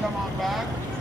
Come on back.